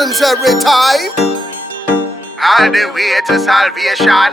every time. All the way to salvation.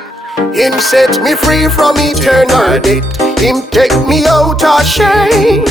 Him set me free from eternal debt. Him take me out of shame.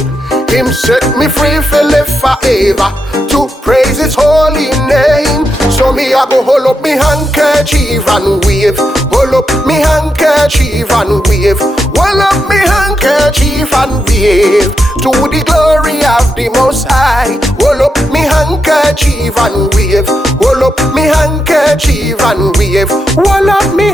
Him set me free for live forever to praise His holy name. So me I go hold up me handkerchief and wave. Hold up me handkerchief and wave. Hold up me handkerchief and wave to the glory of the Most High. Hold up me handkerchief and wave. Hold up me handkerchief and wave. Hold up me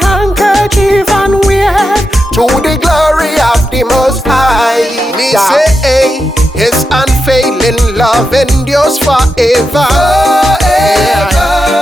handkerchief and wave to the glory of the Most High. Me say, hey, His unfailing love endures forever.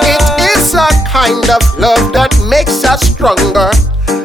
It is a kind of love that makes us stronger.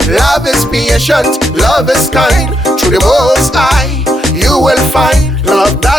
Love is patient, love is kind. To the Most High, you will find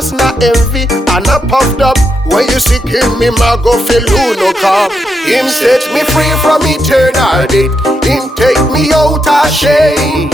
does not envy and not puffed up. When you seek Him, Him a go feel no come. Him set me free from eternal debt. Him take me out of shame.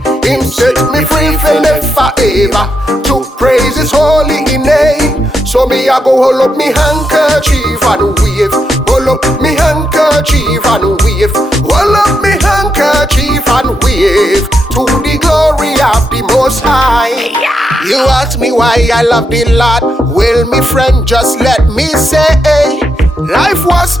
Him set me free for live forever to praise His holy name. So me I go hold up me handkerchief and wave. Hold up me handkerchief and wave. Hold up me handkerchief and wave to the glory of the Most High. You ask me why I love the Lord. Well, me friend, just let me say, eh, life was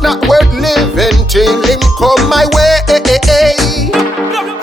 not worth living till Him come my way.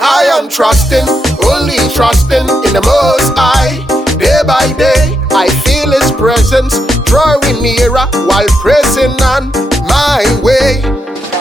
I am trusting, only trusting in the Most High. Day by day, I feel His presence drawing nearer while pressing on my way.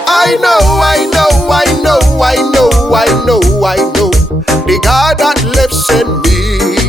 I know, I know, I know, I know, I know, I know the God that lives in me.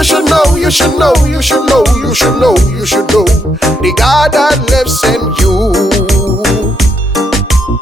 You should know, you should know, you should know, you should know, you should know the God that lives in you.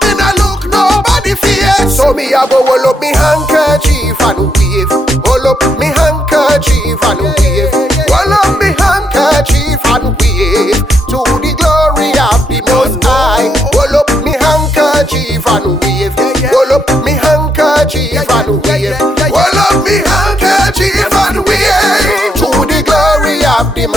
When I look, nobody fears. So me, I go hold up me handkerchief and wave. Hold up me handkerchief and wave. Hold up me handkerchief and wave to the glory of the Most High. Hold up me handkerchief and wave.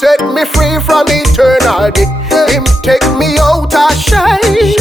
Set me free from eternity. Him take me out of shame.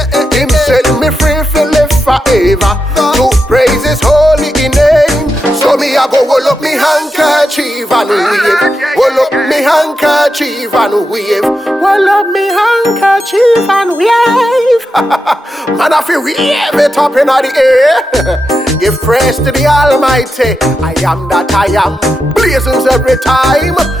Him set me free for live forever to praise His holy name. So me I go hold up me handkerchief and wave. Hold up me handkerchief and wave. Hold up me handkerchief and wave. Man, I feel wave it up in the air. Give praise to the Almighty. I am that I am. Blazings every time.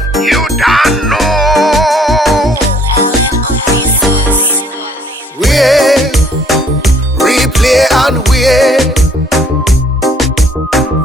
You don't know. Wave, replay and wave.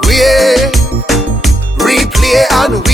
Wave, replay and.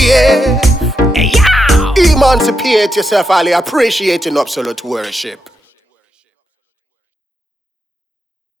Yeah. Emancipate yourself, Ali. Appreciating absolute worship.